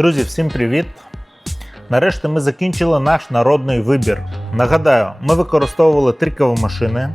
Друзі, всім привіт! Нарешті ми закінчили наш народний вибір. Нагадаю, ми використовували три кавомашини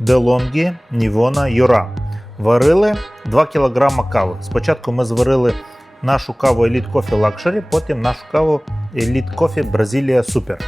DeLonghi, Nivona, Юра. Варили 2 кг кави. Спочатку ми зварили нашу каву Elite Coffee Luxury, потім нашу каву Elite Coffee Brasilia Super.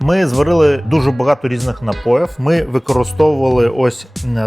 Ми зварили дуже багато різних напоїв. Ми використовували ось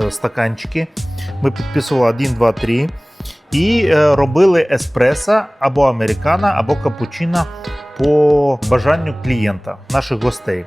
стаканчики. Ми підписували 1, 2, 3 і е, робили еспресо або американо, або капучино по бажанню клієнта, наших гостей.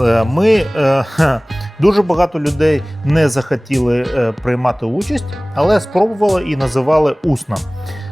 Е, Ми е, дуже багато людей не захотіли приймати участь, але спробували і називали усно.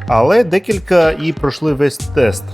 Але декілька і пройшли весь тест.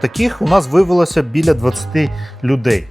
Таких у нас виявилося біля 20 людей.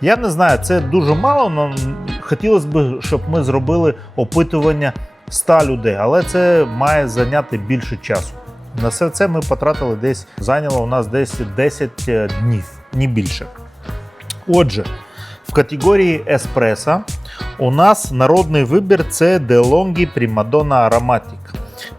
Я не знаю, це дуже мало, але хотілося б, щоб ми зробили опитування 100 людей, але це має зайняти більше часу. На все це ми потратили десь, зайняло у нас десь 10 днів, не більше. Отже, в категорії еспресо у нас народний вибір це DeLonghi Primadonna Aromatic.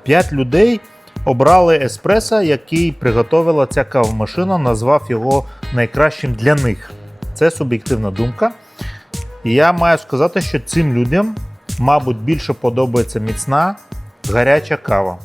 5 людей обрали еспресо, який приготувала ця кавомашина, назвав його найкращим для них. Це суб'єктивна думка. І я маю сказати, що цим людям, мабуть, більше подобається міцна гаряча кава.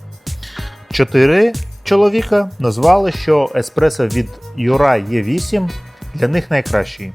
Чотири чоловіка назвали, що еспресо від Юра Є8 для них найкращий.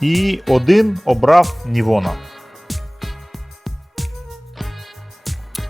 І один обрав Нівона.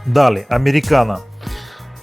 Далі, американо.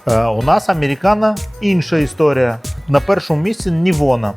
Е, у нас американо інша історія. На першому місці Нівона.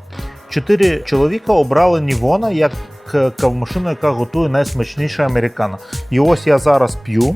Чотири чоловіка обрали Нівона як е, кавомашину, яка готує найсмачніше американо. І ось я зараз п'ю.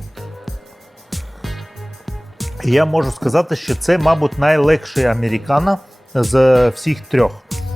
І я можу сказати, що це, мабуть, найлегший американо з всіх трьох.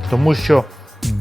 Тому що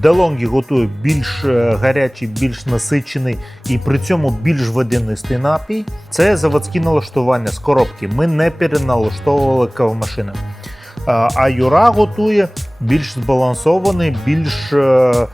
DeLonghi готує більш е, гарячий, більш насичений і при цьому більш водянистий напій. Це заводські налаштування з коробки. Ми не переналаштовували кавомашини. А Юра готує більш збалансований, більш е, е,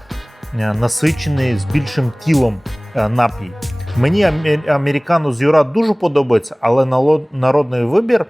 насичений, з більшим тілом е, напій. Мені американо з Юра дуже подобається, але народний вибір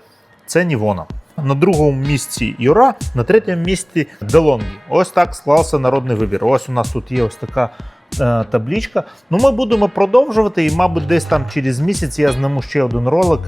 це Нівона. На другому місці Юра, на третьому місці Делонгі. Ось так склався народний вибір. Ось у нас тут є ось така е, таблічка. Ну, ми будемо продовжувати, і, мабуть, десь там через місяць я зніму ще один ролик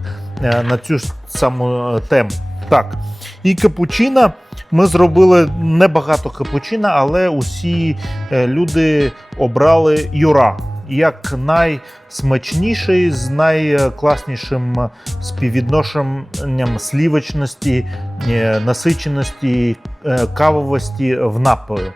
е, на цю ж саму е, тему. Так. І капучино. Ми зробили небагато капучино, але усі е, люди обрали Юра як найсмачніший з найкласнішим співвідношенням слівочності, е, насиченості, е, кавовості в напою.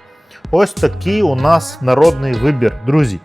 Ось такий у нас народний вибір, друзі.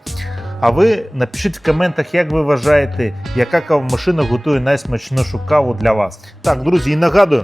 А ви напишіть в коментах, як ви вважаєте, яка кавомашина готує найсмачнішу каву для вас. Так, друзі, і нагадую.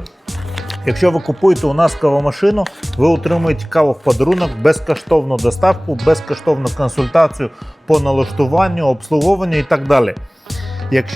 Якщо ви купуєте у нас кавомашину, ви отримуєте каву в подарунок, безкоштовну доставку, безкоштовну консультацію по налаштуванню, обслуговуванню і так далі.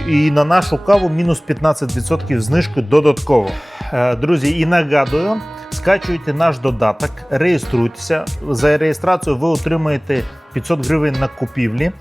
І на нашу каву мінус 15% знижки додатково. Е, Друзі, і нагадую, скачуйте наш додаток, реєструйтеся. За реєстрацію ви отримаєте 500 гривень на купівлі.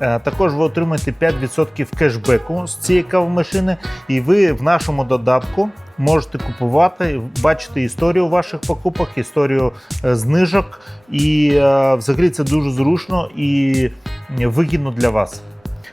Е, Також ви отримаєте 5% кешбеку з цієї кавомашини, і ви в нашому додатку можете купувати, бачити історію ваших покупок, історію е, знижок. І е, взагалі це дуже зручно і вигідно для вас.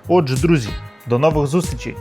Отже, друзі, до нових зустрічей!